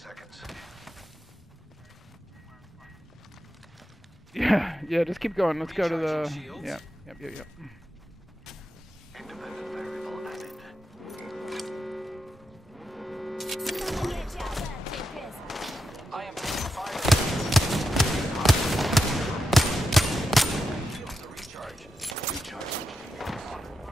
seconds. Yeah, yeah, just keep going. Let's go to the. Yeah, yep, yep, yep.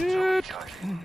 Shit. Recharging.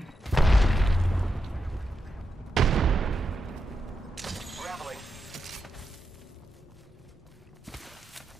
Grappling.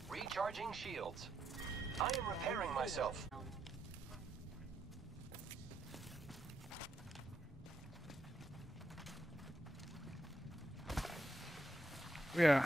Recharging shields. I am repairing myself. Yeah.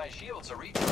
My shields a recharge.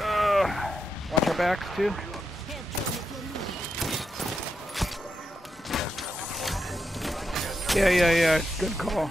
Uh, watch our backs too. Yeah, yeah, yeah. Good call.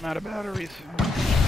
I'm out of batteries.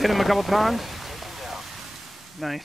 Hit him a couple times. Nice.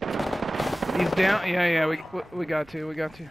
He's down. Yeah, yeah. We we- got to. We got to.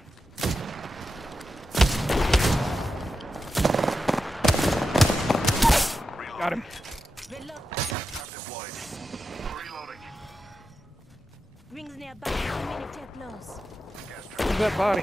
Got him. Rings nearby. One minute till close. Gas trap. Where's that body?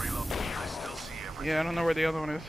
Reloading. I still see everything. Yeah, I don't know where the other one is.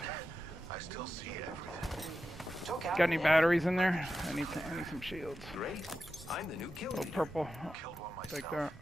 I still see everything. Took out Got any batteries in there? I need I need some shields. enemy. Great. I'm the new kill Oh, leader. purple. Killed one myself. Take that.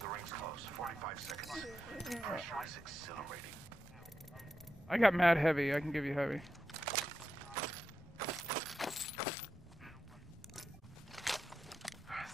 The ring's close. 45 seconds. Pressure is exhilarating. I got mad heavy. I can give you heavy.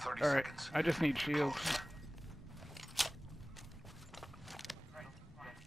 Thirty All right. seconds. I just need shields.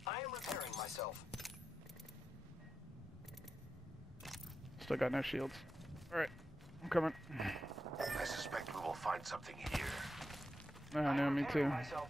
I am repairing myself. Still got no shields. All right. I'm coming. I suspect we will find something here. No, no, me too. Myself.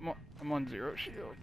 I'm on, I'm on zero shields.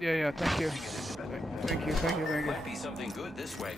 Yeah, yeah, thank you. Thank you, thank you, thank you. Might be something good this way.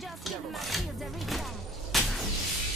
Just give my shields a recharge.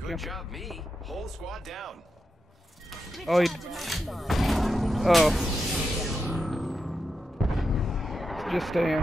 Good Yep. job, me. Whole squad down. Oh, he- Recharging my shields. Oh. Just stay in.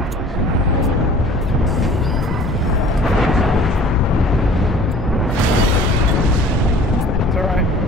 It's alright.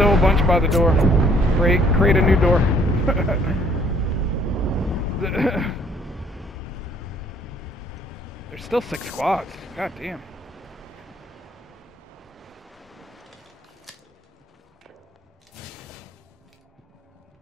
Just throw a bunch by the door. Create create a new door. There's still six squads. God damn.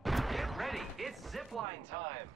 Get ready. It's zipline time.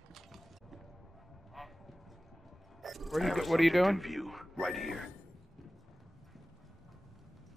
Where you go, what are you doing? View right here.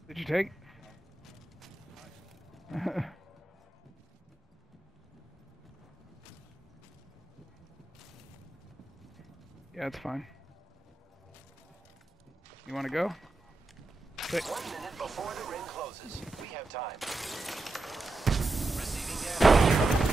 Did you take? yeah, it's fine. You want to go? One minute before the ring closes. We have time. Receiving damage.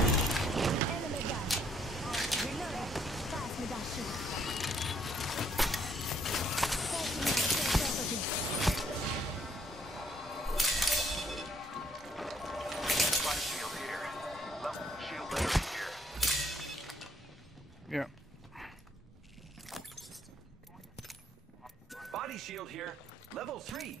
Shield here. Level three.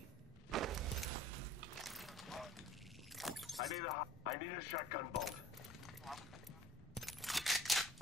I need a I need a shotgun bolt.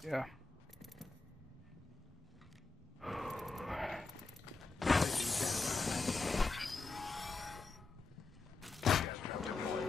Yeah. Gas trap deployed.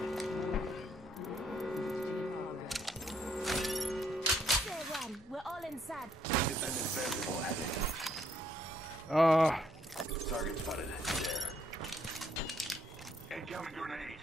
Say one. We're all inside. Independent variable added. Uh, Target spotted. There. Incoming grenade.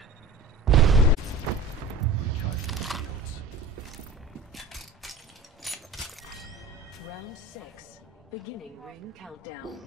Recharging shields. Round six. Beginning ring countdown.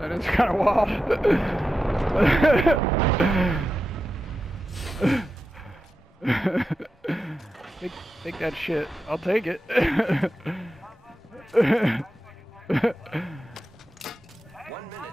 that is kind of wild. take, take that shit. I'll take it. One minute.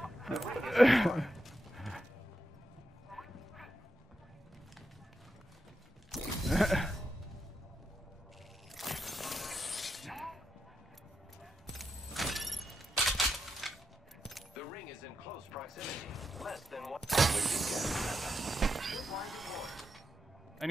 The ring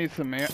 need some man.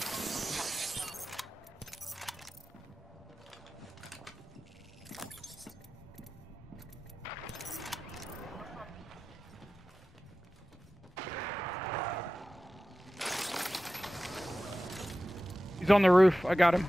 He's on the roof. I got him.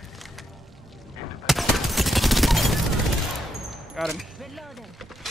Got him. Reloading.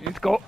He's gold.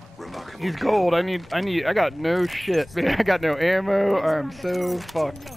He's gold. I need. I need. I got no shit, man. I got no ammo. I'm so fucked.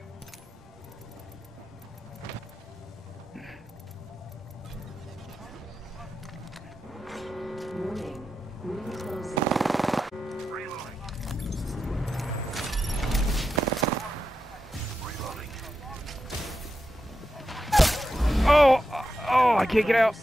can't get out.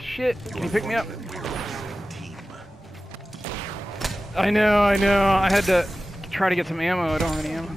Shit! Can you pick me up? I know. I know. I had to try to get some ammo. I don't have any ammo.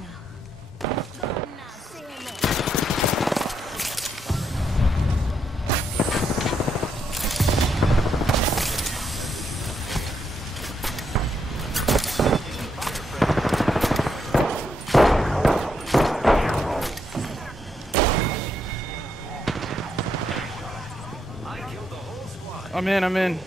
I'm in. I'm in.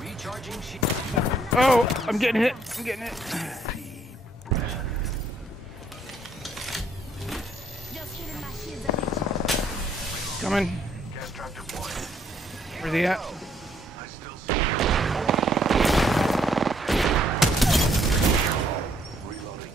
Recharging. Oh! I'm getting hit. I'm getting hit. Just giving my shields a recharge. Coming. Gas trap deployed. Where's he at? I still see. Reloading.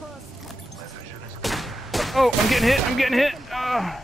Post. My vision is clear. Oh! I'm getting hit. I'm getting hit. Ah.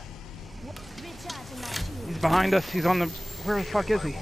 Recharging my shield. He's behind us. He's on the. Where the fuck is he?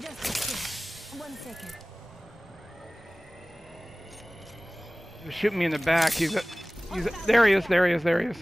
Just. One second. He was shooting me in the back. He's. A, he's. A, there he is. There he is. There he is.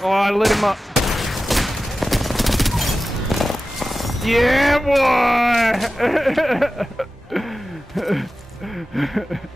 Oh! I lit him up. Yeah, boy!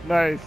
nice.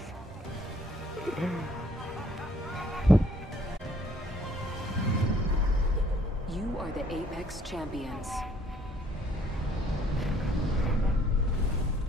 the Apex Champions.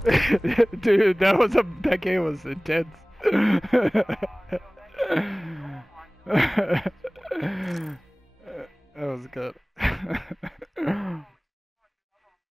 Dude, that was a that game was intense. that was good.